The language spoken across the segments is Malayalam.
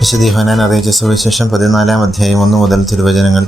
വിശുദ്ധ ഹനാൻ അറിയിച്ച സുവിശേഷം പതിനാലാം അധ്യായം ഒന്ന് മുതൽ തിരുവചനങ്ങൾ.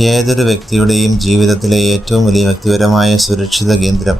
ഏതൊരു വ്യക്തിയുടെയും ജീവിതത്തിലെ ഏറ്റവും വലിയ വ്യക്തിപരമായ സുരക്ഷിത കേന്ദ്രം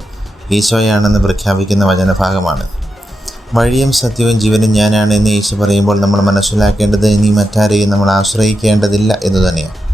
ഈശോയാണെന്ന് പ്രഖ്യാപിക്കുന്ന വചനഭാഗമാണ്. വഴിയും സത്യവും ജീവനും ഞാനാണ് എന്ന് ഈശോ പറയുമ്പോൾ നമ്മൾ മനസ്സിലാക്കേണ്ടത് ഇനി മറ്റാരെയും നമ്മൾ ആശ്രയിക്കേണ്ടതില്ല എന്ന് തന്നെയാണ്.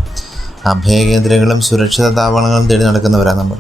അഭയകേന്ദ്രങ്ങളും സുരക്ഷിത താവളങ്ങളും തേടി നടക്കുന്നവരാണ് നമ്മൾ.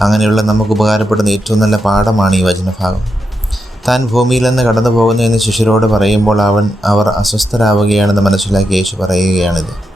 അങ്ങനെയുള്ള നമുക്ക് ഉപകാരപ്പെടുന്ന ഏറ്റവും നല്ല പാഠമാണ് ഈ വചനഭാഗം. താൻ ഭൂമിയിൽ നിന്ന് കടന്നു പോകുന്നു എന്ന് ശിഷ്യരോട് പറയുമ്പോൾ അവൻ അവർ അസ്വസ്ഥരാവുകയാണെന്ന് മനസ്സിലാക്കി യേശു പറയുകയാണിത്.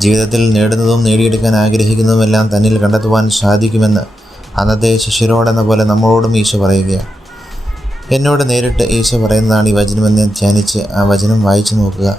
ജീവിതത്തിൽ നേടുന്നതും നേടിയെടുക്കാൻ ആഗ്രഹിക്കുന്നതുമെല്ലാം തന്നിൽ കണ്ടെത്തുവാൻ സാധിക്കുമെന്ന് അന്നത്തെ ശിഷ്യരോടെന്ന പോലെ നമ്മളോടും ഈശോ പറയുകയാണ്. എന്നോട് നേരിട്ട് ഈശോ പറയുന്നതാണ് ഈ വചനമെന്ന് ധ്യാനിച്ച് ആ വചനം വായിച്ചു നോക്കുക.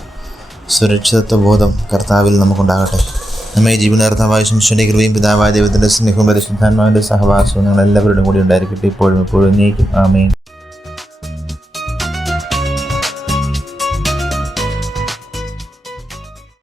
സുരക്ഷിതത്വ ബോധം കർത്താവിൽ നമുക്കുണ്ടാകട്ടെ. നമ്മെ ജീവനാർത്ഥമായ ശംശന്റെ കൃപയും പിതാവായ ദൈവത്തിന്റെ സ്നേഹവും പരിശുദ്ധാത്മാവിന്റെ സഹവാസവും നിങ്ങൾ എല്ലാവരുടെയും കൂടി ഉണ്ടായിരിക്കട്ടെ. ഇപ്പോഴും ഇപ്പോഴും എന്നേക്കും. ആമേൻ.